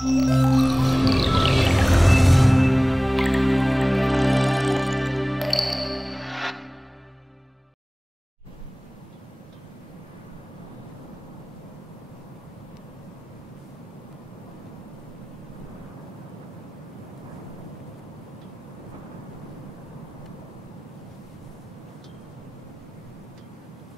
Música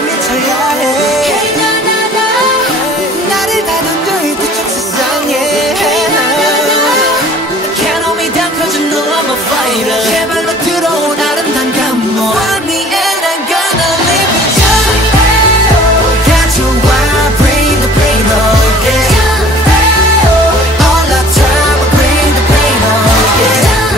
me tell you. Hey.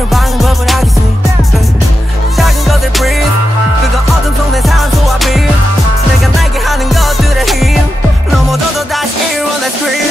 내 방법을 알겠지 작은 것들 breathe 그거 어둠 속 내 삶 소화비 내가 날게 하는 것들의 힘 넘어져도 다시 일어나 scream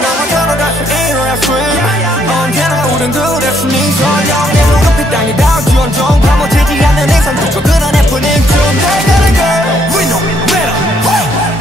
넘어져도 다시 일어나 scream 언제나 우린 둘의 숨이 설령 내 땅이 땅에 닿지언정 파묻히지 않는 이상 그저 그런 뿐인 좀 내가는 girl We know better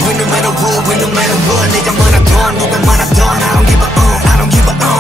We no matter who, we no matter what 내가 많았던 누가 많았던 I don't give a uh, I don't give a uh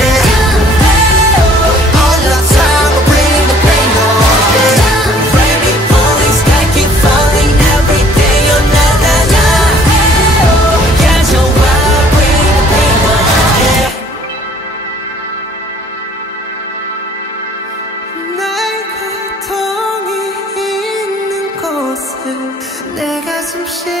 some shit.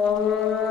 Música